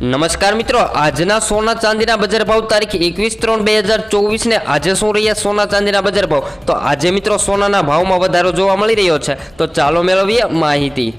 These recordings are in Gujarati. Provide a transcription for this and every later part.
નમસ્કાર મિત્રો, આજના સોના ચાંદીના બજાર ભાવ તારીખ એકવીસ ત્રણ બે હજાર ચોવીસને આજે શું રહ્યા સોના ચાંદીના બજાર ભાવ? તો આજે મિત્રો સોનાના ભાવમાં વધારો જોવા મળી રહ્યો છે. તો ચાલો મેળવીએ માહિતી.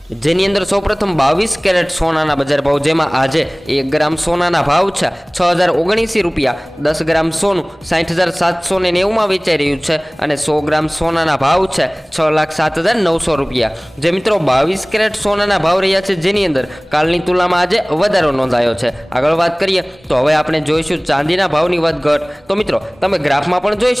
જેની અંદર સૌપ્રથમ બાવીસ કેરેટ સોનાના બજાર ભાવ, જેમાં આજે એક ગ્રામ સોનાના ભાવ છે છ હજાર ઓગણીસી રૂપિયા, દસ ગ્રામ સોનું સાઠ હજાર સાતસો ને નેવુંમાં વેચાઈ રહ્યું છે અને સો ગ્રામ સોનાના ભાવ છે છ લાખ સાત હજાર નવસો રૂપિયા. જે મિત્રો બાવીસ કેરેટ સોનાના ભાવ રહ્યા છે જેની અંદર કાલની તુલનામાં આજે વધારો નોંધાયો છે. આગળ વાત કરીએ તો હવે આપણે જોઈશું ચાંદીના ભાવની વધઘટ તો મિત્રો, તમે ગ્રાફમાં પણ જોઈ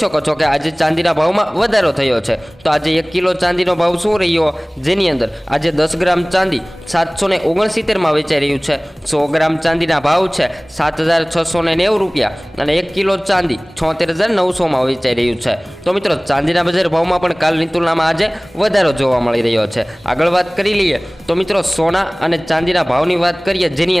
શકો છો કે આજે ચાંદીના ભાવમાં વધારો થયો છે. તો આજે એક કિલો ચાંદીનો ભાવ શું રહ્યો? જેની અંદર આજે દસ ગ્રામ ચાંદી સાતસો ને ઓગણસિત્તેરમાં વેચાઈ રહ્યું છે. સો ગ્રામ ચાંદીના ભાવ છે સાત હજાર છસો નેવું રૂપિયા અને એક કિલો ચાંદી છોતેર હજાર નવસોમાં વેચાઈ રહ્યું છે. તો મિત્રો, ચાંદીના બજાર ભાવમાં પણ કાલની તુલનામાં આજે વધારો જોવા મળી રહ્યો છે. આગળ વાત કરી લઈએ તો મિત્રો, સોના અને ચાંદીના ભાવની વાત કરીએ જેની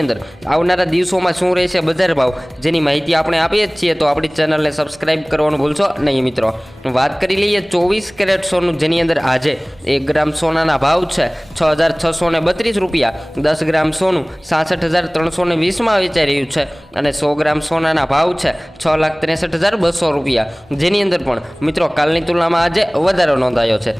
અંદર આવનારા દિવસોમાં શું રહેશે બજાર ભાવ, જેની માહિતી આપણે આપીએ જ છીએ તો આપણી ચેનલને સબસ્ક્રાઇબ કરવાનું ભૂલશો નહીં મિત્રો. વાત કરી લઈએ ચોવીસ કેરેટ સોનું, જેની અંદર આજે એક ગ્રામ સોનાના ભાવ છે છ હજાર છસો ને બત્રીસ રૂપિયા. દસ ગ્રામ સોનું સાસઠ હજાર ત્રણસો ને વીસમાં વેચાઈ રહ્યું છે અને સો ગ્રામ સોનાના ભાવ છે છ લાખ ત્રેસઠ હજાર બસો રૂપિયા. જેની અંદર પણ મિત્રો, કાલની તુલનામાં આજે વધારો નોંધાયો છે.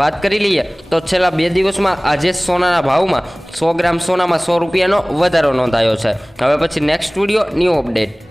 વાત કરી લઈએ તો છેલ્લા બે દિવસમાં આજે સોનાના ભાવમાં સો ગ્રામ સોનામાં સો રૂપિયાનો વધારો નોંધાયો છે. હવે પછી નેક્સ્ટ વીડિયો ન્યૂ અપડેટ